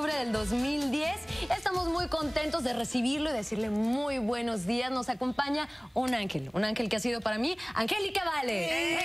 del 2010. Estamos muy contentos de recibirlo y decirle muy buenos días. Nos acompaña un ángel, un ángel que ha sido para mí Angélica Vale.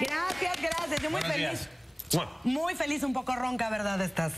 Gracias, gracias. Yo muy Buenos feliz. días. Muy feliz, un poco ronca, ¿verdad? Estás.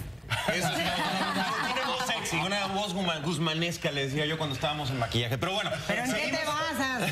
Es una voz sexy, una voz guzma- guzmanesca, le decía yo cuando estábamos en maquillaje. Pero bueno, ¿Pero en qué te basas?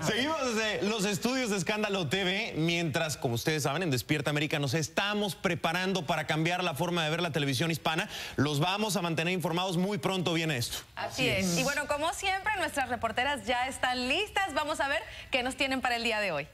seguimos desde los estudios de Escándalo TV, mientras, como ustedes saben, en Despierta América nos estamos preparando para cambiar la forma de ver la televisión hispana. Los vamos a mantener informados. Muy pronto viene esto. Así es. Y bueno, como siempre, nuestras reporteras ya están listas. Vamos a ver qué nos tienen para el día de hoy.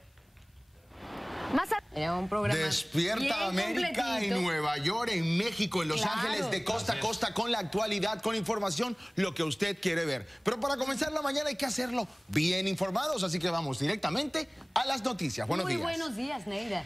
Más a- Era un programa Despierta América completito. en Nueva York, en México, en Los Claro. Ángeles, de costa a costa, con la actualidad, con información, lo que usted quiere ver. Pero para comenzar la mañana hay que hacerlo bien informados, así que vamos directamente a las noticias. Buenos Muy días. buenos días, Neida.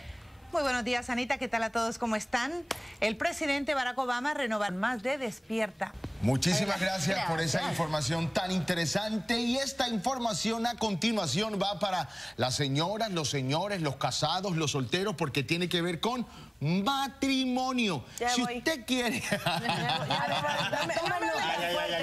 Muy buenos días, Anita. ¿Qué tal a todos? ¿Cómo están? El presidente Barack Obama renova más de Despierta. Muchísimas gracias por esa información tan interesante y esta información a continuación va para las señoras, los señores, los casados, los solteros porque tiene que ver con matrimonio. Ya si voy. usted quiere No me hablen tan fuerte.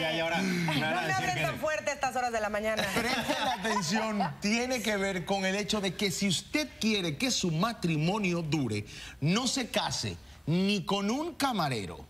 No me hablen tan fuerte a estas horas de la mañana. Presten atención, tiene que ver con el hecho de que si usted quiere que su matrimonio dure, no se case ni con un camarero,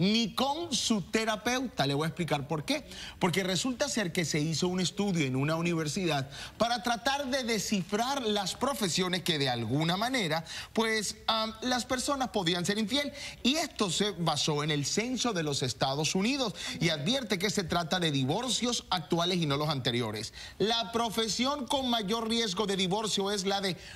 ni con su terapeuta. Le voy a explicar por qué. Porque resulta ser que se hizo un estudio en una universidad para tratar de descifrar las profesiones que de alguna manera, pues las personas podían ser infiel. Y esto se basó en el censo de los Estados Unidos y advierte que se trata de divorcios actuales y no los anteriores. La profesión con mayor riesgo de divorcio es la de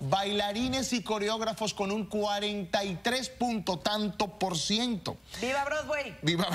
bailarines y coreógrafos con un 43 punto tanto por ciento. ¡Viva Viva.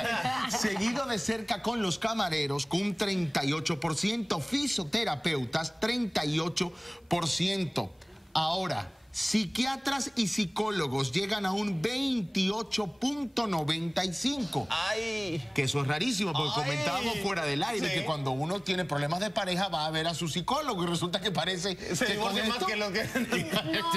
Seguido de cerca con los camareros, con un 38%, fisioterapeutas, 38%. Ahora, psiquiatras y psicólogos llegan a un 28.95%. ¡Ay! Que eso es rarísimo, porque Ay. comentábamos fuera del aire Sí. que cuando uno tiene problemas de pareja va a ver a su psicólogo y resulta que parece Se que con divorcia más esto- que los que...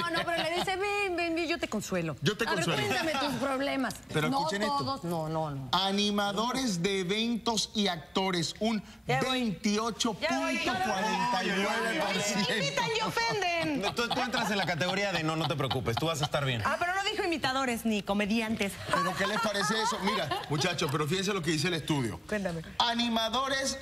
No, no, pero le dice, ven, ven, ven, yo te consuelo. Yo te A ver, consuelo. cuéntame tus problemas. Pero no escuchen esto. todos, no, no, no. Animadores de eventos y actores, un Ya voy. 28.49%. Imitan y ofenden. Tú, tú entras en la categoría de no, no te preocupes, tú vas a estar bien. Ah, pero no dijo imitadores ni comediantes. ¿Pero qué les parece eso? Mira, muchachos, pero fíjense lo que dice el estudio. Cuéntame. Animadores,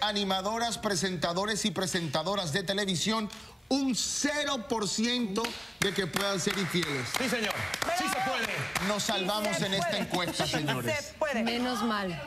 animadoras, presentadores y presentadoras de televisión, un 0% de que puedan ser infieles. Sí, señor. Sí se puede. Nos salvamos Se en esta encuesta, Se señores. puede. Menos mal.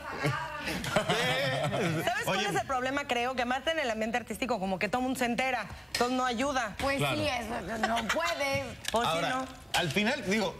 ¿Sabes cuál Oye. es el problema? Creo que más en el ambiente artístico, como que todo mundo se entera, entonces no ayuda. Pues Claro. sí, eso no puede. O si Ahora, no. al final, digo,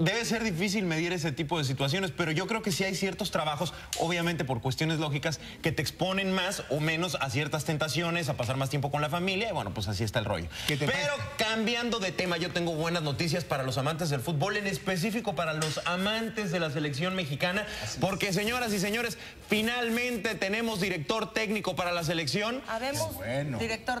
debe ser difícil medir ese tipo de situaciones, pero yo creo que sí hay ciertos trabajos, obviamente por cuestiones lógicas, que te exponen más o menos a ciertas tentaciones, a pasar más tiempo con la familia, y bueno, pues así está el rollo. ¿Qué te Pero cambiando de tema, yo tengo buenas noticias para los amantes del fútbol, en específico para los amantes de la selección mexicana, porque señoras y señores, finalmente tenemos director técnico para la selección. Habemos bueno. director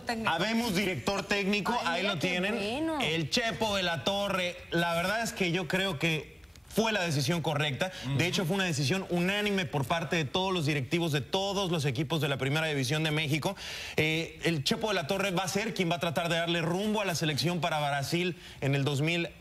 técnico. Habemos director técnico, Ay, ahí lo tienen. bueno. El Chepo de la Torre. La verdad es que yo creo que fue la decisión correcta. De hecho, fue una decisión unánime por parte de todos los directivos de todos los equipos de la Primera División de México. Eh, el Chepo de la Torre va a ser quien va a tratar de darle rumbo a la selección para Brasil en el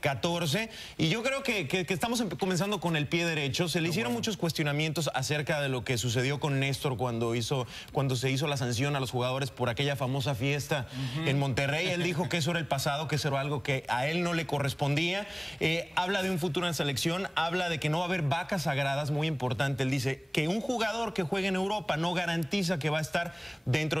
2014. Y yo creo que, que- que estamos comenzando con el pie derecho. Se le hicieron muchos cuestionamientos acerca de lo que sucedió con Néstor cuando, hizo, cuando se hizo la sanción a los jugadores por aquella famosa fiesta en Monterrey. Él dijo que eso era el pasado, que eso era algo que a él no le correspondía. Eh, habla de un futuro en selección, habla de que no va a haber vacas sagradas, muy importante. Él dice que un jugador que juegue en Europa no garantiza que va a estar dentro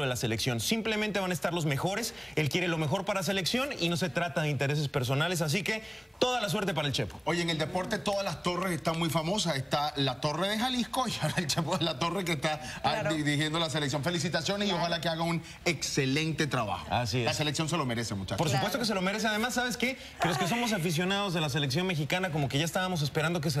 de la selección. Simplemente van a estar los mejores. Él quiere lo mejor para selección y no se trata de intereses personales. Así que toda la suerte para el Chepo. Oye, en el deporte todas las torres están muy famosas. Está la Torre de Jalisco y ahora el Chepo de la Torre que está ah, Claro. dirigiendo la selección. Felicitaciones y ojalá que haga un excelente trabajo. Así es. La selección se lo merece, muchachos. Por supuesto que se lo merece. Además, ¿sabes qué? Que los que somos aficionados de la selección mexicana, como que ya estábamos esperando que se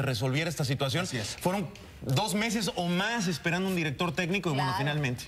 resolviera esta situación. Así es. Fueron dos meses o más esperando un director técnico y bueno, finalmente.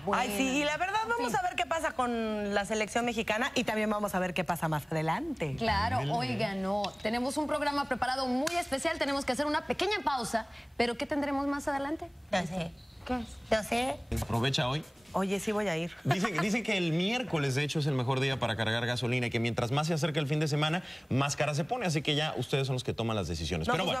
Ay, sí, y la verdad vamos a ver qué pasa con la selección mexicana y también vamos a ver qué pasa más adelante. Claro, oigan, no, tenemos un programa preparado muy especial, tenemos que hacer una pequeña pausa, pero ¿qué tendremos más adelante? Yo sé. ¿Qué es? Yo sé. Aprovecha hoy. Oye, sí voy a ir. Dicen, dicen que el miércoles, de hecho, es el mejor día para cargar gasolina y que mientras más se acerca el fin de semana, más cara se pone. Así que ya ustedes son los que toman las decisiones. No, Pero pues bueno,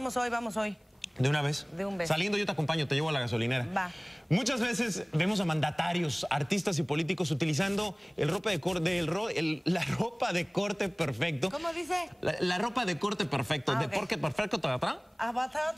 vamos hoy, vamos hoy. De una vez. De un beso. Saliendo yo te acompaño, te llevo a la gasolinera. Va. Muchas veces vemos a mandatarios, artistas y políticos utilizando el ropa de corte, el ro- el- la ropa de corte perfecto. ¿Cómo dice? La, la ropa de corte perfecto, Ah, de ok. corte perfecto, ¿te atrás? Ah,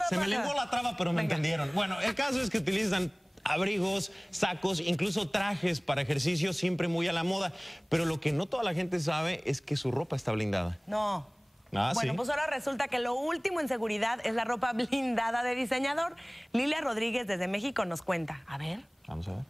Se me lenguó la traba, pero me Venga. entendieron. Bueno, el caso es que utilizan abrigos, sacos, incluso trajes para ejercicio, siempre muy a la moda. Pero lo que no toda la gente sabe es que su ropa está blindada. No. Ah, bueno, sí. pues ahora resulta que lo último en seguridad es la ropa blindada de diseñador. Lilia Rodríguez desde México nos cuenta. A ver. Vamos a ver.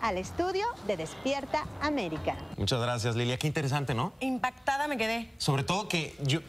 al estudio de Despierta América. Muchas gracias, Lilia. Qué interesante, ¿no? Impactada me quedé. Sobre todo que yo...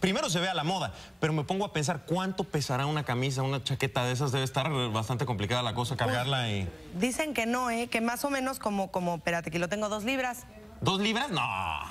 Primero se ve a la moda, pero me pongo a pensar cuánto pesará una camisa, una chaqueta de esas. Debe estar bastante complicada la cosa, cargarla y... Dicen que no, ¿eh? Que más o menos como, como, espérate, que lo tengo dos libras. ¿Dos libras? No.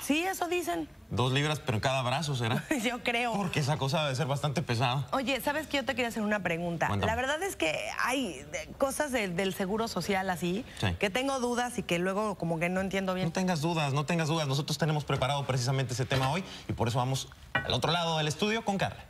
Sí, eso dicen. Dos libras, pero en cada brazo será. Yo creo. Porque esa cosa debe ser bastante pesada. Oye, ¿sabes que yo te quería hacer una pregunta? Cuéntame. La verdad es que hay de- cosas del- del seguro social así, Sí. que tengo dudas y que luego como que no entiendo bien. No tengas dudas, no tengas dudas. Nosotros tenemos preparado precisamente ese tema hoy y por eso vamos al otro lado del estudio con Carla.